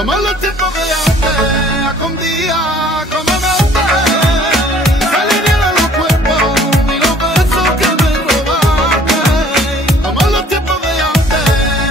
Como en los tiempos de antes, escondía como antes. Se alinearon los cuerpos y los besos que me robaste. Como en los tiempos de antes,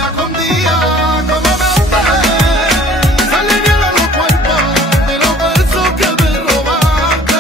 escondía como antes. Se alinearon los cuerpos y los besos que me robaste.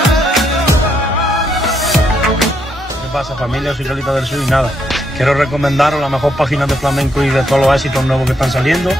¿Qué pasa familia? Soy Carlita del Sur y nada. Quiero recomendaros la mejor página de flamenco y de todos los éxitos nuevos que están saliendo,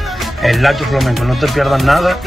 el Lacho Flamenco. No te pierdas nada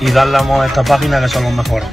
y darle amor a esta página que son los mejores.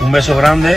Un beso grande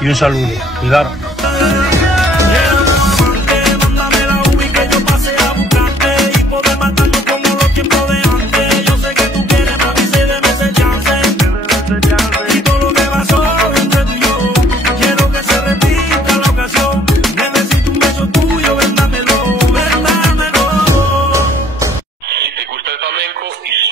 y un saludo. Cuidado.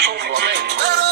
El